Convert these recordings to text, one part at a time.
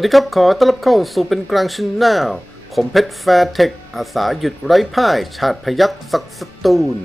วัสดีครับ ขอต้อนรับเข้าสู่เป็นกลางชนแนลคมเพชรแฟร์เทค อาสาหยุดไร้พ่าย ชาติพยักศักสตูล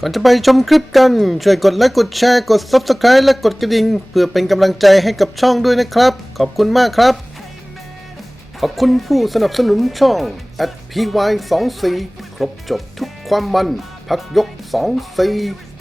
ก่อนจะไปชมคลิปกัน ช่วยกดไลค์กดแชร์กด Subscribe และกดกระดิ่ง เพื่อเป็นกำลังใจให้กับช่องด้วยนะครับ ขอบคุณมากครับ ขอบคุณผู้สนับสนุนช่อง at py24 ครบจบทุกความมัน พักยก 24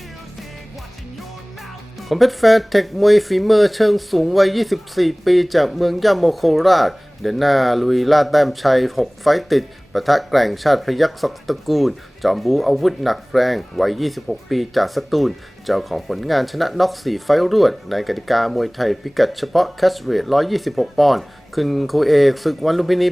คอมเพชรแฟร์เทคมวยฝีมือเชิงสูงวัย 24 ปีจากเมืองย่าโมโคราช เดินหน้าลุยล่าแต้มชัย 6 ไฟต์ติดปะทะแกร่งชาติพยักษ์ศักตระกูล จอมบูอาวุธหนักแรงวัย 26 ปีจากสตูล เจ้าของผลงานชนะน็อก 4 ไฟต์รวด ในกติกามวยไทยพิกัดเฉพาะแคชเวท 126 ปอนด์ขึ้นคูเอกศึกวันลุมพินี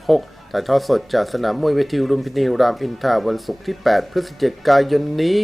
86ถ่ายทอดสดจากสนามมวยเวทีลุมพินีรามอินทราวันศุกร์ที่ 8 พฤศจิกายนนี้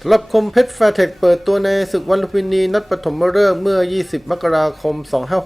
สำหรับคมเพชรแฟร์เทคเปิดตัวในศึกวันลุมพินีนัดปฐมฤกษ์เมื่อ 20 มกราคม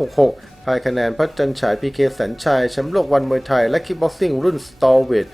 2566 ภายคะแนนพระจันฉายพีเคแสนชัยแชมป์โลกวันมวยไทย และคิกบ็อกซิ่งรุ่นสตอลเวท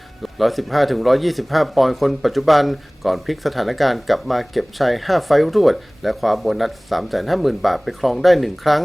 115-125 ปอนด์คนปัจจุบัน ก่อนพลิกสถานการณ์กลับมาเก็บชัย 5 ไฟรวด และคว้าโบนัส 350,000 บาทไปครองได้ 1 ครั้ง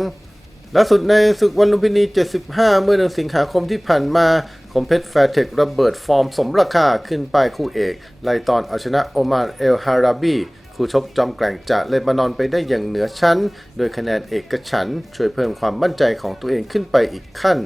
ล่าสุดในศึกวันลุมพินี 75 เมื่อเดือนสิงหาคมที่ผ่านมาคมเพชรแฟร์เทคระเบิดฟอร์มสมราคาขึ้นป้ายคู่เอก ไล่ตอนเอาชนะโอมานเอลฮาราบีคู่ชกจอมแกร่งจากเลบานอนไปได้อย่างเหนือชั้น โดยคะแนนเอกฉันช่วยเพิ่มความมั่นใจของตัวเองขึ้นไปอีกขั้น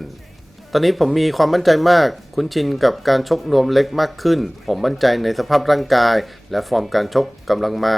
ตอนนี้ผมมีความมั่นใจมาก คุ้นชินกับการชกนวมเล็กมากขึ้น ผมมั่นใจในสภาพร่างกาย และฟอร์มการชกกำลังมา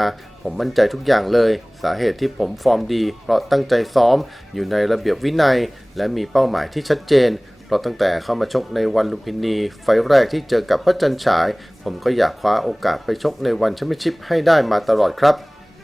ผมมั่นใจทุกอย่างเลย สาเหตุที่ผมฟอร์มดี เพราะตั้งใจซ้อมอยู่ในระเบียบวินัย และมีเป้าหมายที่ชัดเจนเพราะตั้งแต่เข้ามาชกในวันลุมพินี ไฟแรกที่เจอกับพระจันทร์ฉาย ผมก็อยากคว้าโอกาสไปชกในวันแชมเปี้ยนชิพให้ได้มาตลอดครับ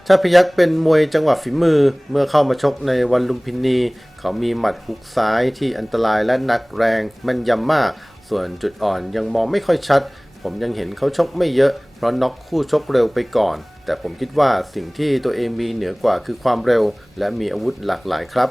ชาพยักษ์เป็นมวยจังหวะฝีมือ เมื่อเข้ามาชกในวันลุมพินี เขามีหมัดหุกซ้ายที่อันตรายและหนักแรงแม่นยำมาก ส่วนจุดอ่อนยังมองไม่ค่อยชัด ผมยังเห็นเขาชกไม่เยอะ เพราะน็อกคู่ชกเร็วไปก่อน แต่ผมคิดว่าสิ่งที่ตัวเองมีเหนือกว่าคือความเร็ว และมีอาวุธหลากหลายครับ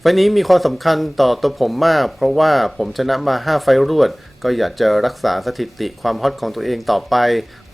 ไฟนี้มีความสำคัญต่อตัวผมมาก เพราะว่าผมชนะมา 5 ไฟรวด ก็อยากจะรักษาสถิติความฮอตของตัวเองต่อไป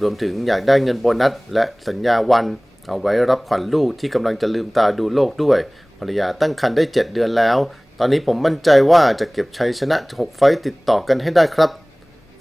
รวมถึงอยากได้เงินโบนัส และสัญญาวัน เอาไว้รับขวัญลูกที่กำลังจะลืมตาดูโลกด้วย ภรรยาตั้งครรภ์ได้ 7 เดือนแล้ว ตอนนี้ผมมั่นใจว่าจะเก็บชัยชนะ 6 ไฟติดต่อกันให้ได้ครับ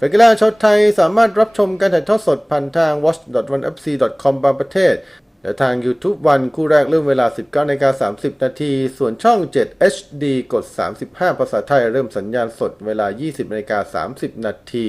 แฟนกีฬาชาวไทยสามารถรับชมการถ่ายทอดสดผ่านทาง watch.1fc.com บางประเทศและทาง YouTube วันคู่แรกเริ่มเวลา 19นกา30 นาที ส่วนช่อง 7 HD กด 35 ภาษาไทยเริ่มสัญญาณสดเวลา 20นกา30 นาที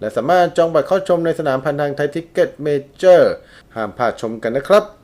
และสามารถจองบัตรเข้าชมในสนามพันทางไทยทิกเก็ตเมเจอร์ห้ามพลาดชมกันนะครับ